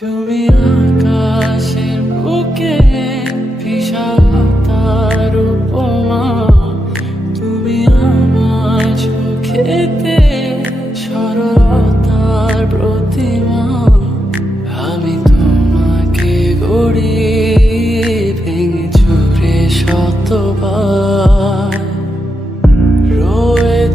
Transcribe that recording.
তুমি আকাশের বুকে ভিসা তার উপমা। তুমি আমার চোখেতে সরলতার প্রতি